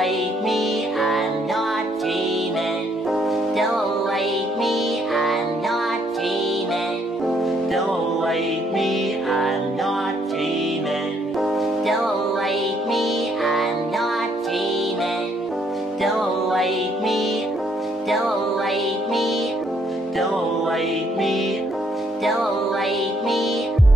like me.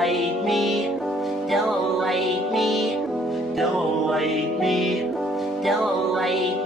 like me, don't like me, don't like me, don't like me.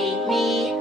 me.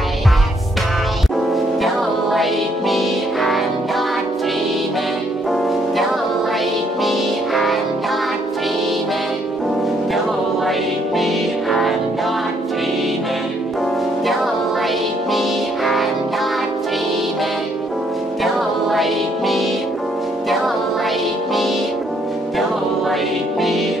might need.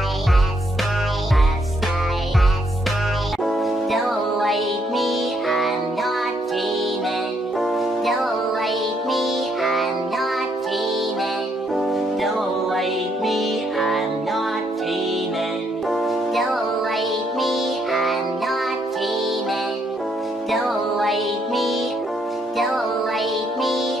don't like me,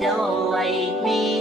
don't like me.